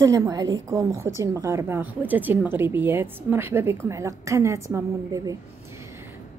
السلام عليكم أخوتي المغاربة خواتاتي المغربيات. مرحبا بكم على قناة مامون بيبي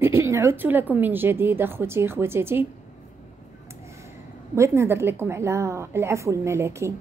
عدت لكم من جديد أخوتي خواتاتي بغيت نهضر لكم على العفو الملكي.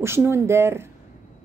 وشنو ندار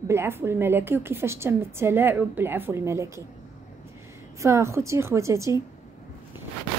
بالعفو الملكي وكيفاش تم التلاعب بالعفو الملكي. فأخوتي خواتاتي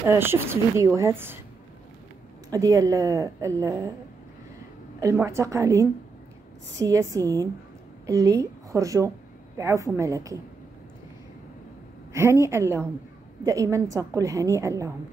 آه، شفت فيديوهات ديال المعتقلين. السياسيين اللي خرجوا بعفو ملكي. هنيئا لهم. دائما تنقول هنيئا لهم.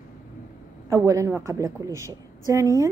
اولا وقبل كل شيء. ثانيا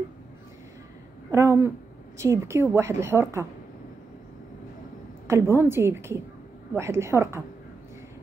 راهم تيبكيو بواحد الحرقة. قلبهم تيبكي بواحد الحرقة.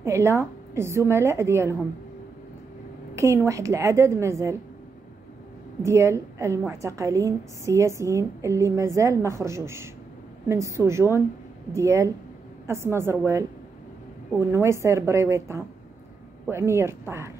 على الزملاء ديالهم. كاين واحد العدد مازال ديال المعتقلين السياسيين اللي مازال ما خرجوش. من السجون ديال اسما زروال ونويصير بريويطا وعمير الطاهر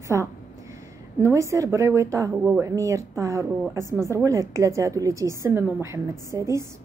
ف نويصير بريويطا هو وعمير الطاهر واسما زروال هاد الثلاثة هادو اللي تيسمموا محمد السادس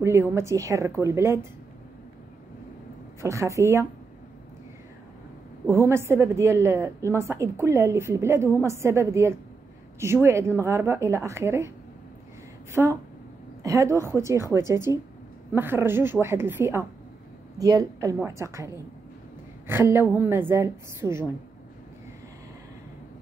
واللي هما تيحركوا البلاد في الخفية. وهما السبب ديال المصائب كلها اللي في البلاد وهما السبب ديال تجويع المغاربة إلى آخره. ف هادو خوتي خواتاتي ما خرجوش واحد الفئة ديال المعتقلين. خلاوهم مازال في السجون.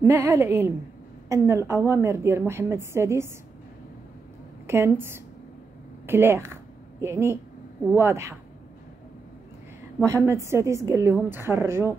مع العلم أن الأوامر ديال محمد السادس كانت كلاخ يعني واضحة. محمد السادس قال لهم تخرجوا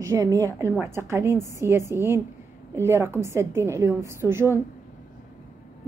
جميع المعتقلين السياسيين اللي راكم سادين عليهم في السجون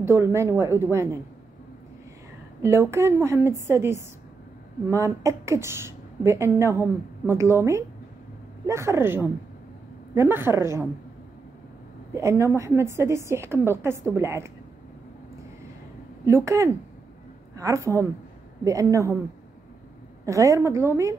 ظلما وعدوانا. لو كان محمد السادس ما مأكدش بأنهم مظلومين لا خرجهم لا ما خرجهم لأن محمد السادس يحكم بالقسط وبالعدل. لو كان عرفهم بأنهم غير مظلومين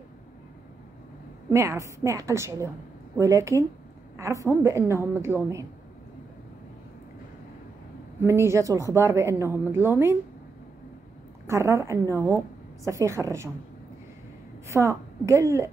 ما يعرف ما يعقلش عليهم ولكن عرفهم بأنهم مظلومين. مني جاتو الخبار بأنهم مظلومين قرر أنه صافي يخرجهم فقال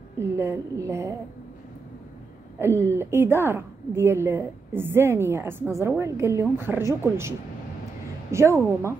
الإدارة ديال الزانية أسماء زروال قال لهم خرجوا كل شيء. جاو هما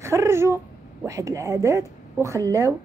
خرجوا واحد العدد وخلاو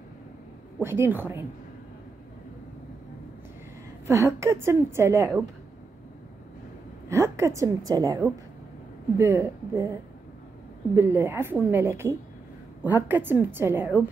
وحدين أخرين. فهكا تم التلاعب هكا تم التلاعب ب... ب... بالعفو الملكي. وهكا تم التلاعب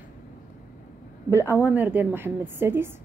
بالأوامر ديال محمد السادس.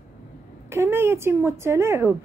كما يتم التلاعب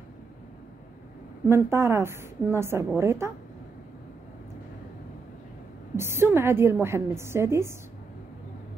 من طرف ناصر بوريطة بالسمعة ديال محمد السادس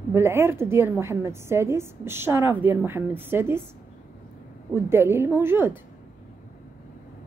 بالعرض ديال محمد السادس بالشرف ديال محمد السادس والدليل موجود.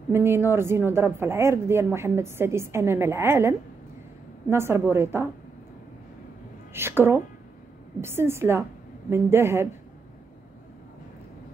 مني نور زينو ضرب في العرض ديال محمد السادس أمام العالم ناصر بوريطة شكرو بسنسلة من ذهب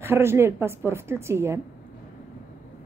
خرج ليه ال passeport في ثلاث أيام.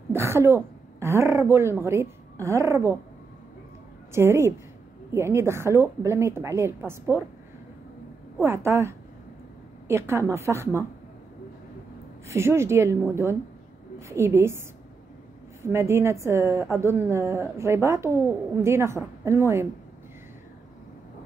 دخلوا هربوا للمغرب هربوا تهريب يعني دخلوا بلا ما يطبع عليه ال passeport. وعطاه إقامة فخمة في جوج ديال المدن في إيبيس في مدينة أظن الرباط ومدينة أخرى. المهم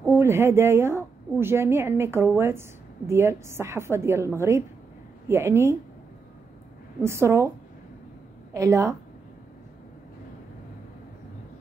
والهدايا وجميع الميكروات ديال الصحافة ديال المغرب. يعني نصروا على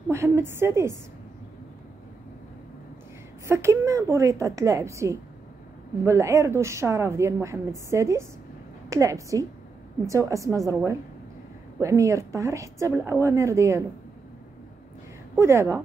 محمد السادس. فكما بوريطة تلاعبتي بالعرض والشرف ديال محمد السادس تلاعبتي انت وأسماء زروال وعمير الطاهر حتى بالأوامر ديالو. ودابا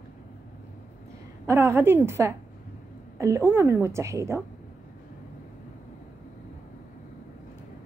راه غادي ندفع الأمم المتحدة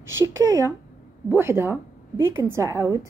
شكاية بوحدها بيك انت عاود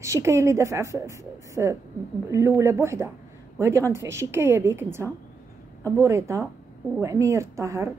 الشكاية اللي دافعة في, في الأولى بوحدها وهذه غندفع شكاية بيك انت أبو ريطا وعمير الطاهر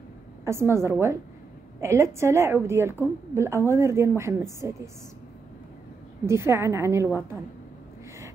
أسماء زروال على التلاعب ديالكم بالأوامر ديال محمد السادس دفاعا عن الوطن.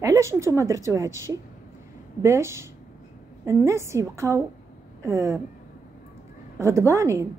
علاش نتوما درتو هادشي؟ باش الناس يبقاو غضبانين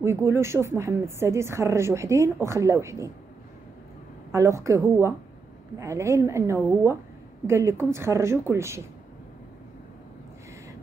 ويقولوا شوف محمد السادس خرج وحدين وخلى وحدين. ألوغ كو هو مع العلم أنه هو قال لكم تخرجوا كل شيء.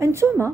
انتوما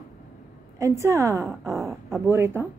انت آه، أبو ريطا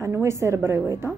انويسر بريويطا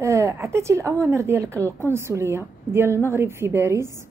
آه، عطيتي الأوامر ديالك القنصلية ديال المغرب في باريس.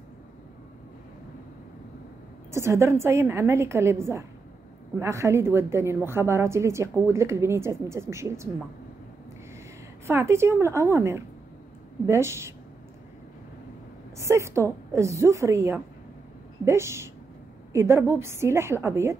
تتهضر نتايا مع ملكه لبزار ومع خالد وداني المخابرات اللي تيقود لك البنيتات انت تمشي لتما. فعطيتيهم الأوامر باش صيفطوا الزفرية باش يضربوا بالسلاح الأبيض.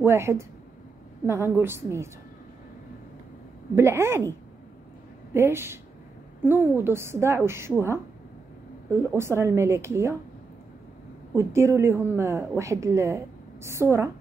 واحد ما غنقول سميتو. بالعاني باش تنوضوا الصداع والشوهة الاسره الملكية وديروا لهم واحد الصورة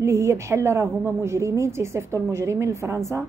اللي هي بحال راه هما مجرمين تيصيفطوا المجرمين لفرنسا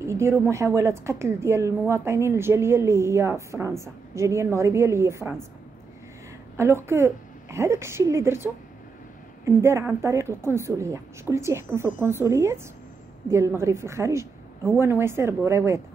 يديروا محاولة قتل ديال المواطنين الجالية اللي هي فرنسا الجالية المغربية اللي هي فرنسا. الوغ كو هذاك الشيء اللي درتو ندار عن طريق القنصلية. شكون اللي تيحكم في القنصليات ديال المغرب في الخارج؟ هو نويسير بوريويطة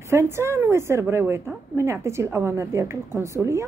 فانت نويسير بوريويطة من عطيتي الأوامر ديالك القنصلية؟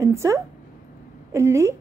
انت اللي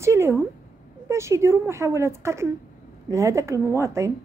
قلتي لهم باش يديروا محاولة قتل لهذاك المواطن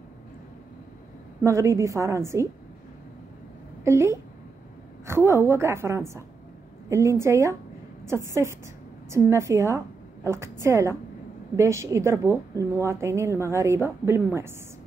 مغربي فرنسي اللي خوا هو كاع فرنسا اللي نتايا تتصيفط تما فيها القتالة باش يضربوا المواطنين المغاربة بالمواس.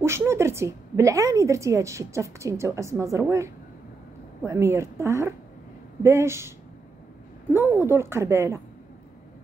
وشنو درتي؟ بالعاني درتي هادشي؟ اتفقتي انت واسماء زروير وعمير الطاهر باش نوضوا القربالة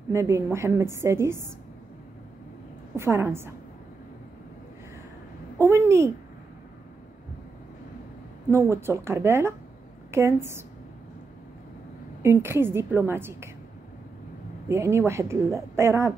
ما بين محمد السادس وفرنسا. ومني نوضتو القربالة كانت une crise diplomatique يعني واحد الاضطراب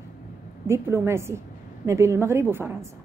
دبلوماسي ما بين المغرب وفرنسا.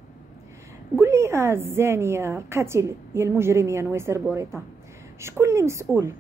قول لي الزانية القاتل يا المجرم يا نويسر بوريطا شكون اللي مسؤول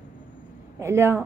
على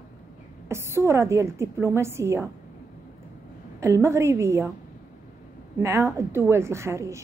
الصورة ديال الدبلوماسية المغربية مع الدول الخارج؟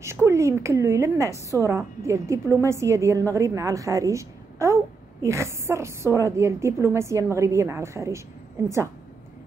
شكون اللي يمكن له يلمع الصورة ديال الدبلوماسية ديال المغرب مع الخارج أو يخسر الصورة ديال الدبلوماسية المغربية مع الخارج؟ أنت.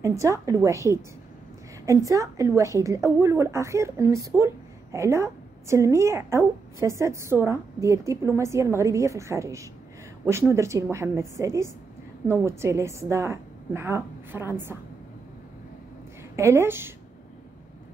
أنت الوحيد. أنت الوحيد الأول والأخير المسؤول على تلميع أو فساد الصورة ديال الدبلوماسية المغربية في الخارج. وشنو درتي لمحمد السادس؟ نوضتي ليه صداع مع فرنسا. علاش؟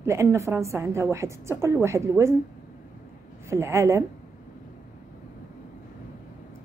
لأن فرنسا عندها واحد الثقل واحد الوزن في العالم.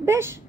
باش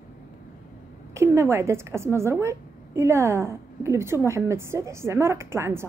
كما وعدتك أسماء زروال إلا قلبتو محمد السادس زعما راك تطلع أنت.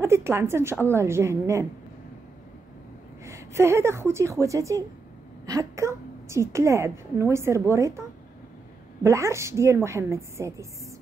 غادي تطلع أنت إن شاء الله لجهنم. فهذا خوتي خواتاتي هكا تيتلاعب نويسر بوريطة بالعرش ديال محمد السادس.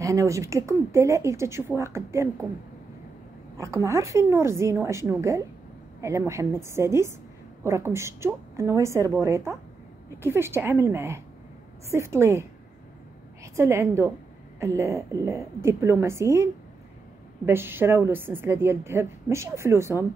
هنا وجبت لكم الدلائل تتشوفوها قدامكم. راكم عارفين نور زينو أشنو قال على محمد السادس وراكم شفتوا يصير بوريطة كيفاش تعامل معاه. صيفط ليه. حتى لعندو الدبلوماسيين باش شراو له السلسلة ديال الذهب ماشي من فلوسهم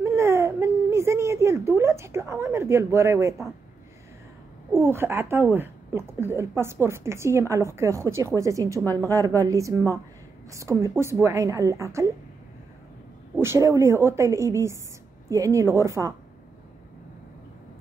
من من الميزانيه ديال الدولة تحت الأوامر ديال بوريويطه وعطاوه الباسبور في 3 أيام alors que خوتي خواتاتي نتوما المغاربة اللي تما خصكم أسبوعين على الأقل. وشراو ليه hôtel Ibis يعني الغرفة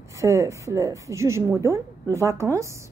في في, في جوج مدن ال vacances.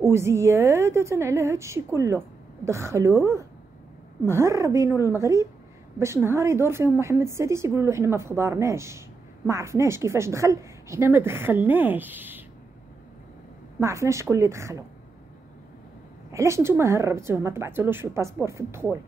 وزيادة على هادشي كله دخلوه مهربينو للمغرب باش نهار يدور فيهم محمد السادس يقولوا له حنا ما فخبارناش ما عرفناش كيفاش دخل حنا ما دخلناش. ما عرفناش شكون اللي دخلو. علاش نتوما هربتوه؟ ما طبعتولوش في الباسبور في الدخول.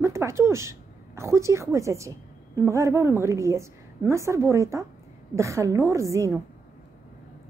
ما طبعتوش. أخوتي خواتاتي المغاربة والمغربيات نصر بوريطة دخل نور زينو.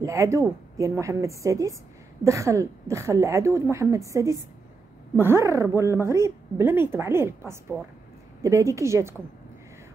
العدو ديال محمد السادس دخل دخل العدو محمد السادس مهرب للمغرب بلا ما يطبع عليه الباسبور. دابا هادي كي جاتكم.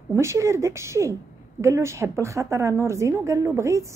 وماشي غير داك الشيء قال له شحب الخطر نور زينو؟ قال له بغيت.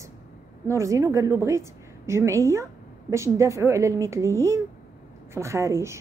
نور زينو قال له بغيت. جمعية باش ندافعوا على المثليين في الخارج.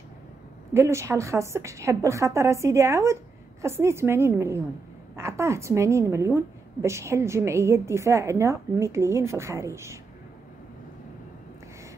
قال له شحال خاصك؟ حب الخطر سيدي عاود؟ خاصني 80 مليون. عطاه 80 مليون باش حل جمعية دفاع عن المثليين في الخارج.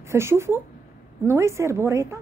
فشوفوا نويسير بوريطة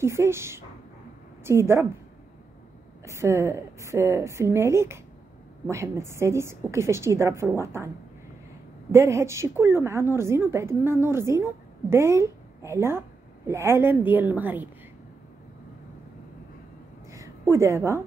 كيفاش تيضرب في في في الملك محمد السادس وكيفاش تيضرب في الوطن. دار هادشي كله مع نور زينو بعد ما نور زينو بال على العالم ديال المغرب. ودابا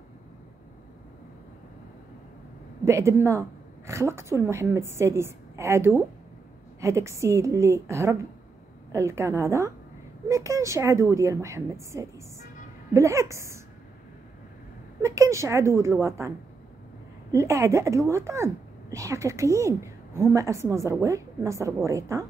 بعد ما خلقتو لمحمد السادس عدو هذاك السيد اللي هرب لكندا ما كانش عدو ديال محمد السادس. بالعكس ما كانش عدو الوطن. الأعداء الوطن الحقيقيين هما اسماء زروال نصر بوريطة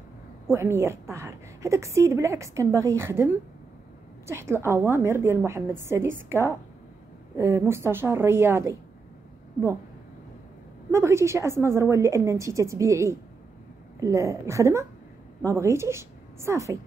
وعمير الطاهر هذاك السيد بالعكس كان باغي يخدم تحت الأوامر ديال محمد السادس كمستشار رياضي. بون ما بغيتيش اسماء زروال لأن انت تتبيعي الخدمة؟ ما بغيتيش؟ صافي.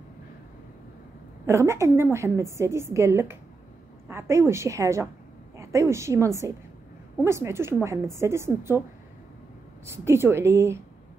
رغم أن محمد السادس قال لك عطيوه شي حاجة عطيوه شي منصب. وما سمعتوش لمحمد السادس نتو سديتو عليه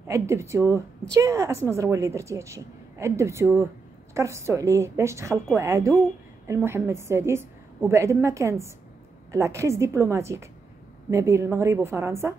عذبتوه انت اسماء زروال اللي درتي هادشي عذبتوه كرفستو عليه باش تخلقوا عدو المحمد السادس. وبعد ما كانت la crise diplomatique ما بين المغرب وفرنسا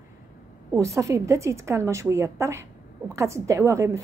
وصافي بدات يتكالما شوية الطرح وبقات الدعوة غير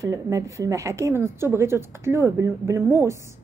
في المحاكم. انتو بغيتو تقتلوه بالموس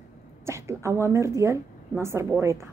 تحت الأوامر ديال ناصر بوريطة.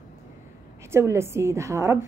حتى ولا السيد هارب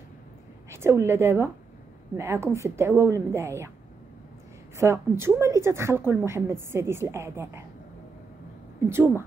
حتى ولا دابا معاكم في الدعوة والمداعية. فانتوما اللي تتخلقوا لمحمد السادس الأعداء انتوما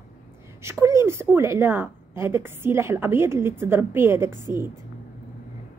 شكون اللي مسؤول على هذاك السلاح الأبيض اللي تضرب به هذاك السيد؟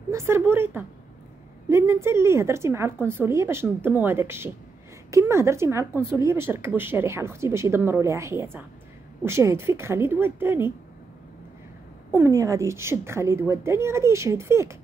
ناصر بوريطة. لأن أنت اللي هضرتي مع القنصلية باش نظموا هذاك الشيء. كما هضرتي مع القنصلية باش ركبوا الشريحة لختي باش يدمروا لها حياتها. وشاهد فيك خالد وداني. ومني غادي تشد خالد وداني غادي يشهد فيك.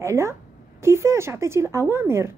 على كيفاش عطيتي الأوامر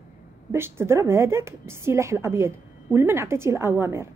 باش تضرب هذاك بالسلاح الأبيض؟ ولمن عطيتي الأوامر؟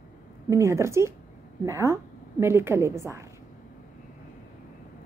مني هضرتي مع ملكه الإبزار.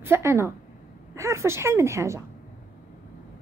فأنا عارفة شحال من حاجة.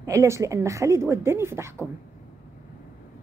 علاش؟ لأن خالد وداني فضحكم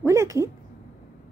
ولكن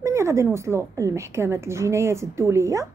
مني غادي نوصلوا لمحكمة الجنايات الدولية؟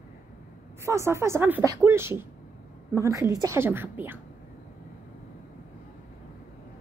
فاس فاس غنفضح كل شيء. ما غنخلي حتى حاجة مخبية.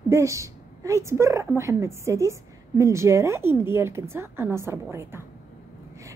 باش غيتبرأ محمد السادس من الجرائم ديالك انت ناصر بوريطة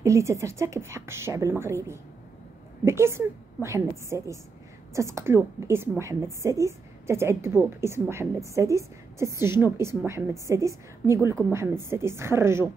اللي تترتكب في حق الشعب المغربي. باسم محمد السادس. تتقتلوا باسم محمد السادس تتعذبوا باسم محمد السادس تتسجنوا باسم محمد السادس. ملي يقول لكم محمد السادس خرجوا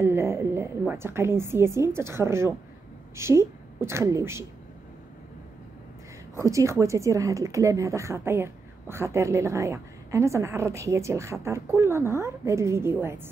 المعتقلين السياسيين تتخرجوا شي وتخليو شي. خوتي خواتاتي راه هذا الكلام هذا خطير وخطير للغاية. أنا تنعرض حياتي للخطر كل نهار بهاد الفيديوهات.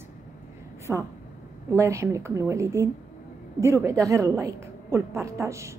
ف الله يرحم لكم الوالدين. ديروا بعدا غير ال like وال partage.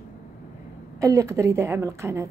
اللي قدر يدعم القناة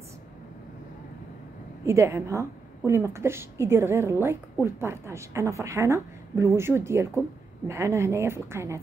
يدعمها واللي ما قدرش يدير غير ال like وال partage. أنا فرحانة بالوجود ديالكم معنا هنايا في القناة.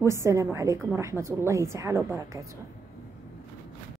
والسلام عليكم ورحمة الله تعالى وبركاته.